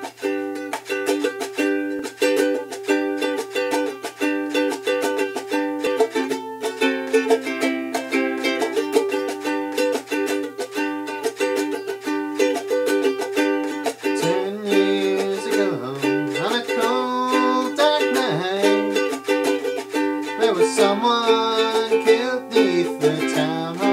Ten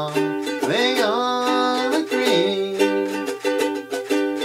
saw, they all agreed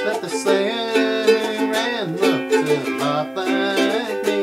that the slayer ran looked a lot like me.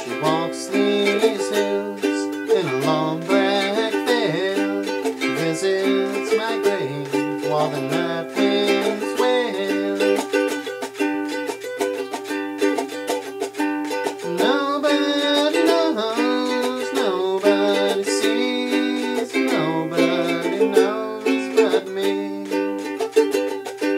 She walks these hills in a long black veil. Visits my grave while the night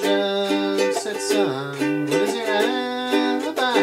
the said, son, what is your alibi?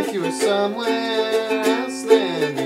If you were somewhere else, then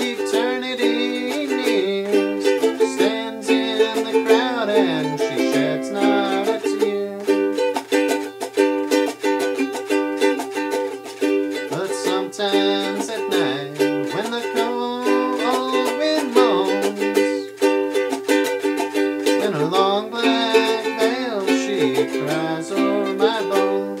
it cries over my bones.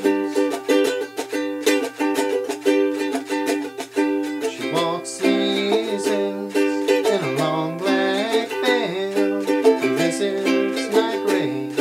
She walks seasons in a long black veil, and listens like rain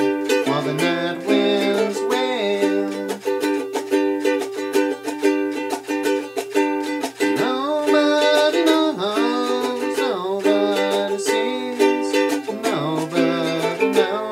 while the night winds wail. Nobody knows, nobody sees, nobody knows.